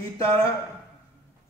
Κιταρά,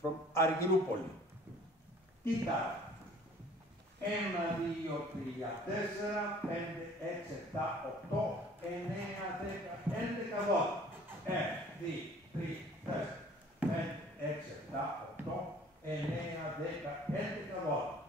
from Αργυρούπολη. Τίταρα. Ένα, δύο, τρία, τέσσερα, πέντε, έξι, εφτά, οκτώ, 9, 10, έντεκα, 12. Ένα, δύο, τρία, τέσσερα, πέντε, έξι, επτά, οκτώ, εννέα, δέκα, έντεκα, δώδεκα.